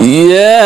يا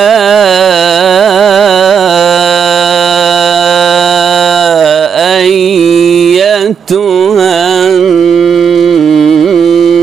أيتها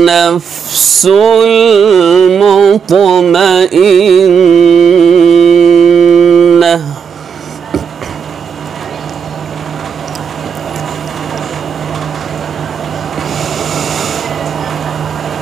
النفس المطمئنة.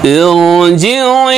ارجعي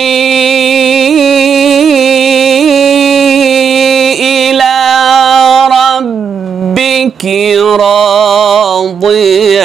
راضية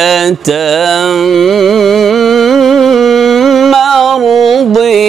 مرضية.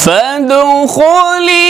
فادخلي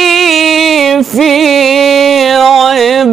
في عبادي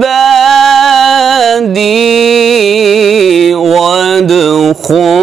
وادخلي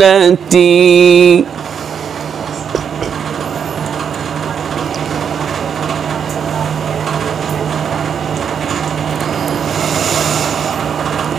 جنتي.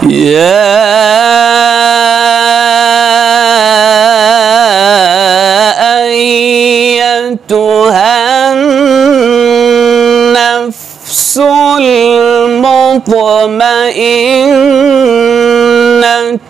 يا أيتها النفس المطمئنة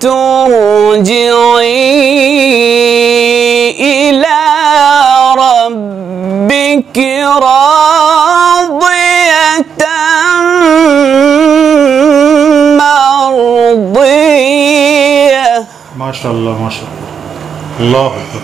ارجعي إلى ربك راضية. ما شاء الله ما شاء الله. الله أكبر.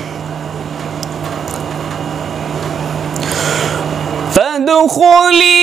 فادخلي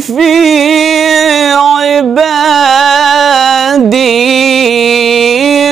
في عبادي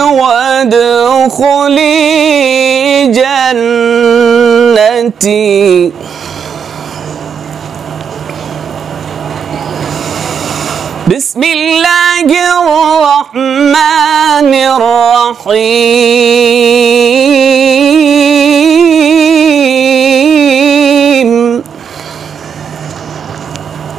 وادخلي جنتي. بسم الله الرحمن الرحيم.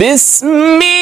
بسم الله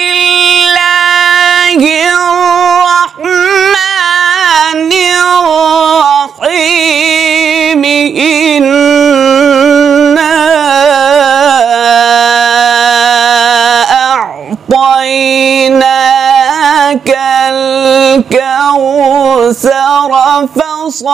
الكوثر فصل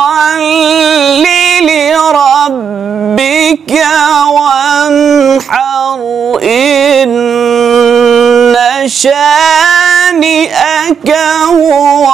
لربك وانحر إن شانئك هو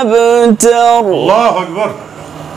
الأبتر. الله أكبر.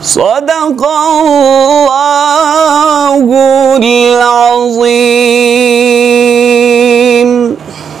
صدق الله العظيم.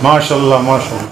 ما شاء الله ما شاء الله.